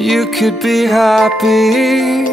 You could be happy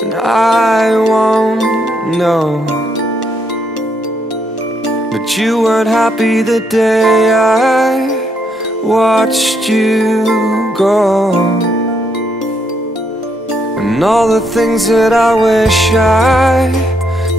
and I won't know. But you weren't happy the day I watched you go. And all the things that I wish I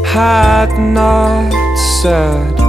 had not said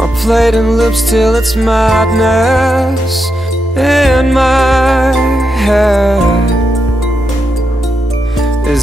Are played in loops till it's madness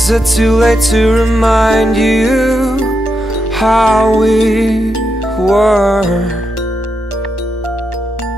Is it too late to remind you how we were?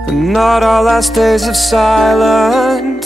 And not our last days of silent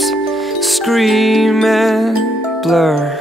scream and blur.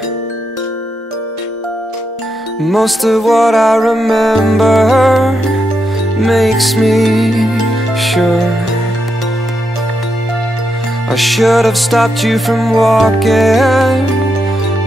Most of what I remember makes me sure I should have stopped you from walking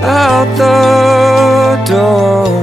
out the door.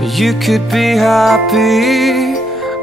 You could be happy,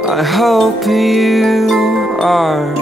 I hope you are.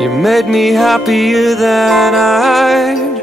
You made me happier than I'd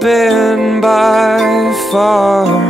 been by far.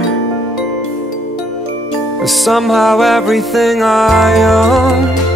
And somehow everything I own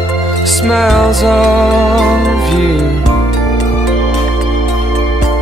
smells of you.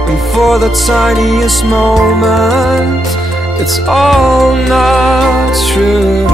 And for the tiniest moment It's all not true.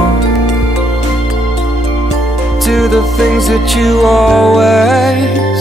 Do the things that you always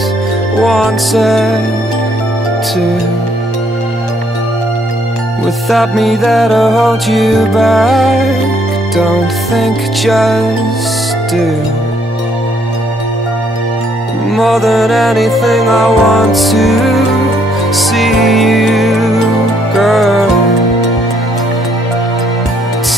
wanted to. Without me that'll hold you back. Don't think, just do more than anything I want to see you, girl.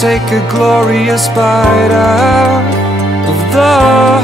Take a glorious bite out of the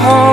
heart.